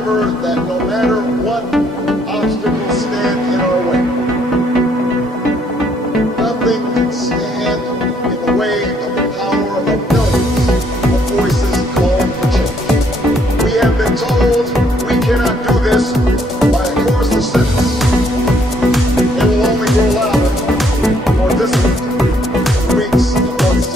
remember that no matter what obstacle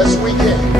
Yes, we can.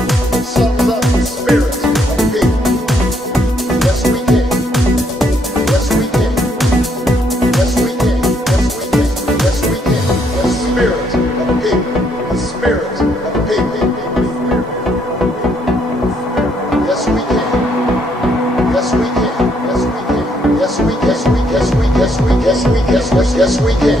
Yes, we. Yes, yes, yes, we can.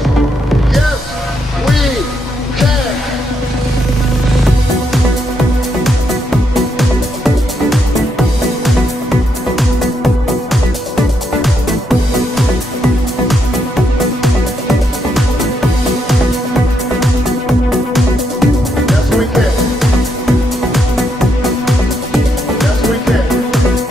Yes, we